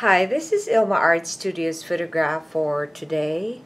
Hi, this is Ilma Art Studios photograph for today.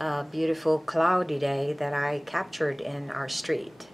A beautiful cloudy day that I captured in our street.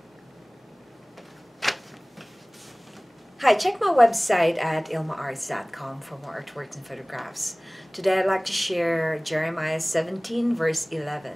Hi, check my website at ilmaarts.com for more artworks and photographs. Today I'd like to share Jeremiah 17 verse 11.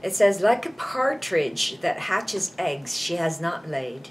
It says, Like a partridge that hatches eggs she has not laid,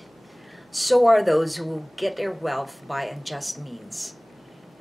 so are those who get their wealth by unjust means.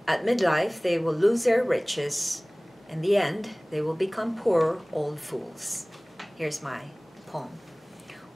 At midlife, they will lose their riches. In the end, they will become poor old fools. Here's my poem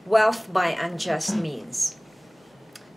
Wealth by unjust means.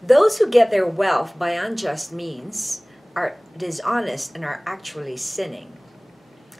Those who get their wealth by unjust means are dishonest and are actually sinning.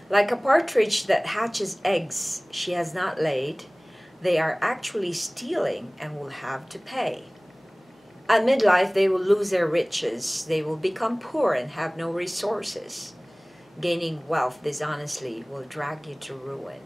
Like a partridge that hatches eggs she has not laid, they are actually stealing and will have to pay. At midlife, they will lose their riches. They will become poor and have no resources. Gaining wealth dishonestly will drag you to ruin.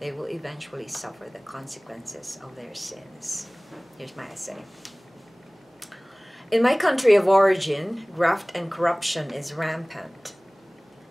They will eventually suffer the consequences of their sins. Here's my essay. In my country of origin, graft and corruption is rampant.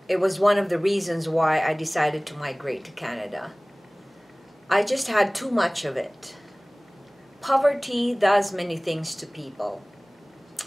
It was one of the reasons why I decided to migrate to Canada. I just had too much of it. Poverty does many things to people.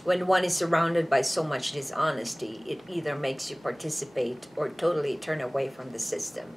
When one is surrounded by so much dishonesty, it either makes you participate or totally turn away from the system.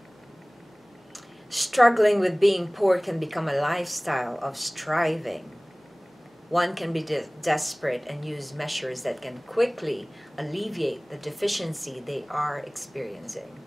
Struggling with being poor can become a lifestyle of striving. One can be de desperate and use measures that can quickly alleviate the deficiency they are experiencing.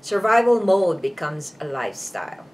Survival mode becomes a lifestyle.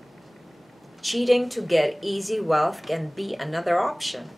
Cheating to get easy wealth can be another option.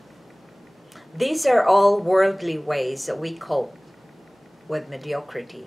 These are all worldly ways that we cope with mediocrity.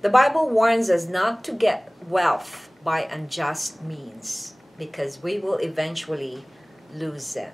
The Bible warns us not to get wealth by unjust means because we will eventually lose them.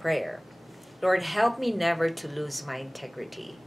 Prayer. Lord, help me never to lose my integrity.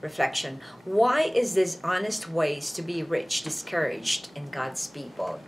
Reflection. Why is this honest ways to be rich discouraged in God's people?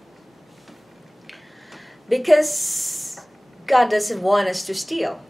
Because God doesn't want us to steal.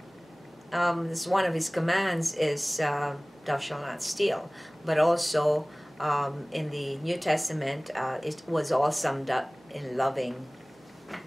Um, this one of His commands is uh, "Thou shalt not steal," but also um, in the New Testament, uh, it was all summed up in loving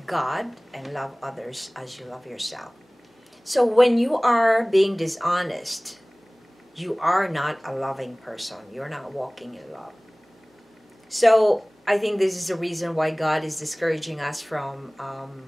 God and love others as you love yourself. So when you are being dishonest, you are not a loving person. You're not walking in love. So I think this is the reason why God is discouraging us from um,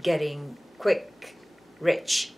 getting quick rich,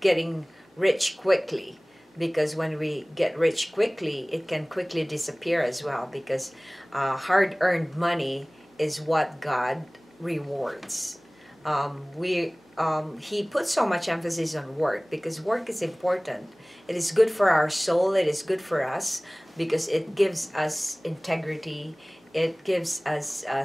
getting rich quickly. Because when we get rich quickly, it can quickly disappear as well. Because uh, hard earned money is what God rewards. Um, we um, he puts so much emphasis on work because work is important. It is good for our soul. It is good for us because it gives us integrity it gives us a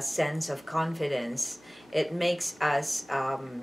sense of confidence. It makes us um,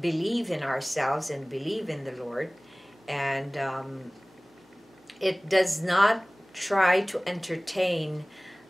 believe in ourselves and believe in the Lord. And um, it does not try to entertain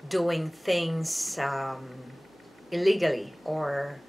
doing things um, illegally or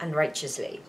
unrighteously.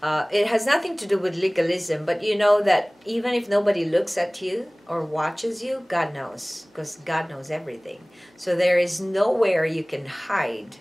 Uh, it has nothing to do with legalism, but you know that even if nobody looks at you or watches you, God knows, because God knows everything. So there is nowhere you can hide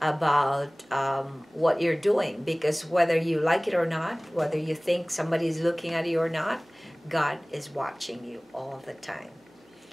about um, what you're doing, because whether you like it or not, whether you think somebody is looking at you or not, God is watching you all the time.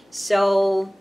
So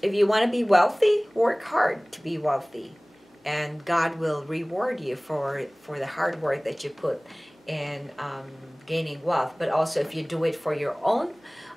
if you want to be wealthy, work hard to be wealthy and God will reward you for for the hard work that you put in um, gaining wealth. But also, if you do it for your own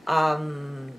um,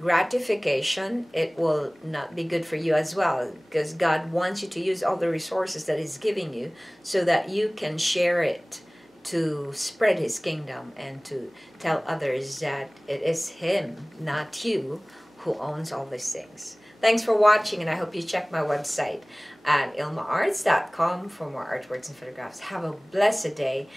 gratification, it will not be good for you as well because God wants you to use all the resources that He's giving you so that you can share it to spread His kingdom and to tell others that it is Him, not you, who owns all these things. Thanks for watching and I hope you check my website at ilmaarts.com for more artworks and photographs. Have a blessed day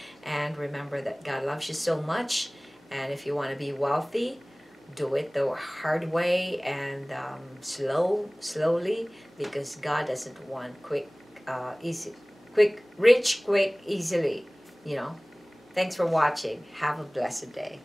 and remember that God loves you so much and if you want to be wealthy, do it the hard way and um, slow, slowly because God doesn't want quick, uh, easy, quick, rich, quick, easily, you know. Thanks for watching. Have a blessed day.